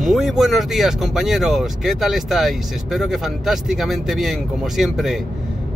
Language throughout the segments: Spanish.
Muy buenos días compañeros, ¿qué tal estáis? Espero que fantásticamente bien, como siempre.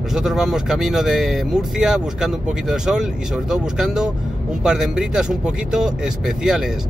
Nosotros vamos camino de Murcia buscando un poquito de sol y sobre todo buscando un par de hembritas un poquito especiales.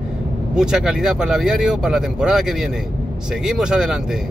Mucha calidad para el aviario para la temporada que viene. Seguimos adelante.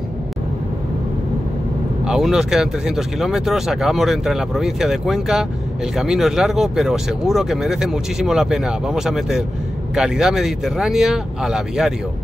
Aún nos quedan 300 kilómetros, acabamos de entrar en la provincia de Cuenca, el camino es largo pero seguro que merece muchísimo la pena. Vamos a meter calidad mediterránea al aviario.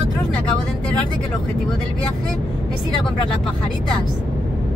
Vosotros me acabo de enterar de que el objetivo del viaje es ir a comprar las pajaritas.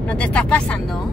¿No te estás pasando?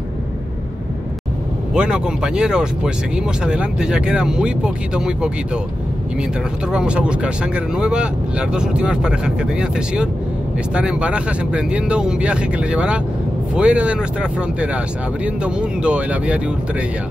Bueno compañeros, pues seguimos adelante, ya queda muy poquito, muy poquito. Y mientras nosotros vamos a buscar sangre nueva, las dos últimas parejas que tenían cesión están en barajas emprendiendo un viaje que les llevará fuera de nuestras fronteras, abriendo mundo el aviario Ultrella.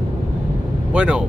Bueno,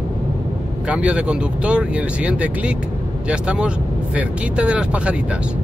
cambio de conductor y en el siguiente clic ya estamos cerquita de las pajaritas.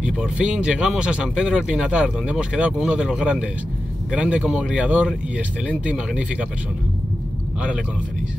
Y por fin llegamos a San Pedro del Pinatar, donde hemos quedado con uno de los grandes, grande como criador y excelente y magnífica persona. Ahora le conoceréis.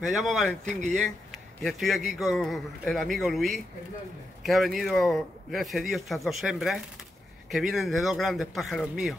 Me llamo Valentín Guillén y estoy aquí con el amigo Luis, que ha venido, le he cedido estas dos hembras, que vienen de dos grandes pájaros míos.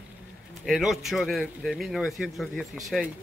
El 8 de, de 1916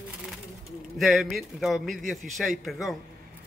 de 2016, perdón,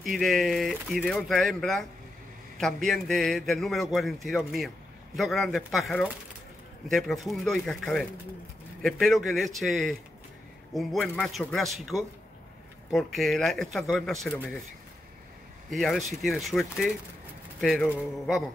y de, y de otra hembra también del número 42 mío. Dos grandes pájaros de profundo y cascabel. Espero que le eche un buen macho clásico porque estas dos hembras se lo merecen. Y a ver si tiene suerte, pero vamos,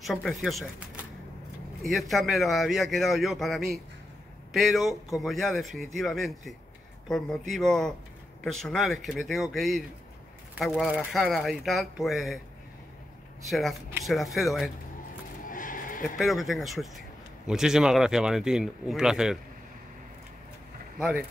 son preciosas. Y esta me la había quedado yo para mí, pero como ya definitivamente por motivos personales que me tengo que ir a Guadalajara y tal, pues se la, cedo a él. Espero que tenga suerte. Muchísimas gracias, Valentín. Un placer. Vale.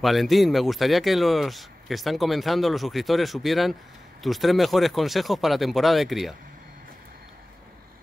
Valentín, me gustaría que los que están comenzando, los suscriptores, supieran tus tres mejores consejos para la temporada de cría.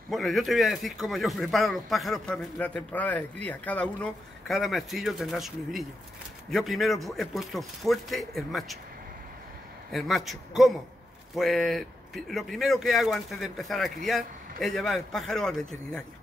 Bueno, yo te voy a decir cómo yo preparo los pájaros para la temporada de cría. Cada uno, cada maestrillo tendrá su librillo. Yo primero he puesto fuerte el macho. El macho. ¿Cómo? Pues lo primero que hago antes de empezar a criar es llevar el pájaro al veterinario.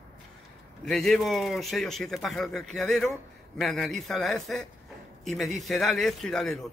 Le llevo seis o siete pájaros del criadero, me analiza la heces y me dice dale esto y dale lo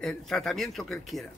el tratamiento que él quiera.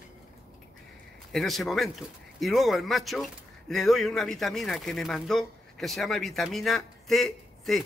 En ese momento. Y luego el macho le doy una vitamina que me mandó, que se llama vitamina TT,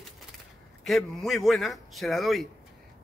que es muy buena, se la doy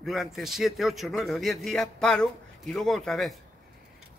durante 7, 8, 9 o 10 días, paro y luego otra vez.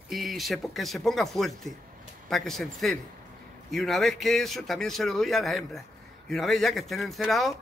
Y que se ponga fuerte, para que se encele. Y una vez que eso, también se lo doy a las hembras. Y una vez ya que estén encelados,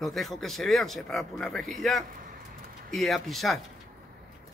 los dejo que se vean, separar por una rejilla y a pisar.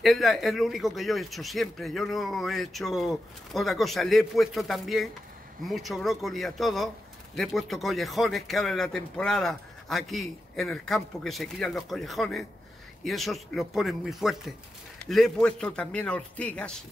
Es, lo único que yo he hecho siempre, yo no he hecho otra cosa. Le he puesto también mucho brócoli a todos. Le he puesto collejones, que ahora en la temporada aquí en el campo que se crían los collejones, y esos los ponen muy fuertes. Le he puesto también ortigas.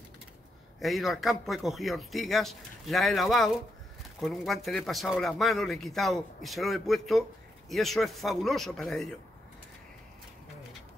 He ido al campo, he cogido ortigas, las he lavado, con un guante le he pasado las manos, le he quitado y se lo he puesto, y eso es fabuloso para ellos.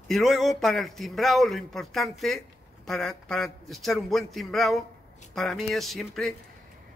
Y luego para el timbrado, lo importante, para, para echar un buen timbrado, para mí es siempre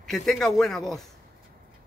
que tenga buena voz,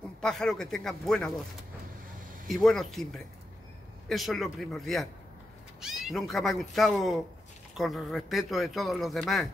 un pájaro que tenga buena voz y buenos timbres. Eso es lo primordial. Nunca me ha gustado, con el respeto de todos los demás,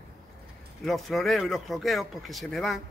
los floreos y los croqueos porque se me van,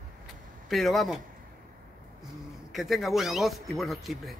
pero vamos, mm, que tenga buena voz y buenos timbres.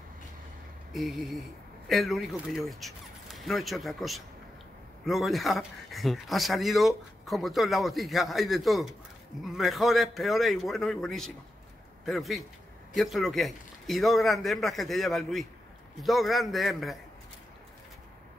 Y es lo único que yo he hecho. No he hecho otra cosa. Luego ya ha salido como todo en la botica, hay de todo mejores, peores y buenos y buenísimos. Pero en fin, y esto es lo que hay. Y dos grandes hembras que te lleva Luis. Dos grandes hembras.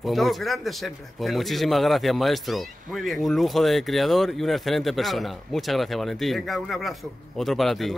Pues dos grandes hembras. Pues muchísimas gracias, maestro. Muy bien. Un lujo de criador y una excelente persona. Muchas gracias, Valentín. Venga, un abrazo. Otro para ti.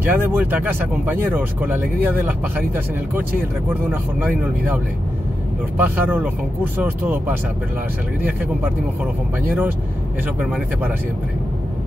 Ya de vuelta a casa, compañeros, con la alegría de las pajaritas en el coche y el recuerdo de una jornada inolvidable. Los pájaros, los concursos, todo pasa, pero las alegrías que compartimos con los compañeros, eso permanece para siempre.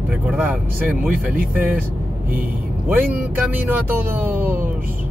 Recordad, sed muy felices y buen camino a todos.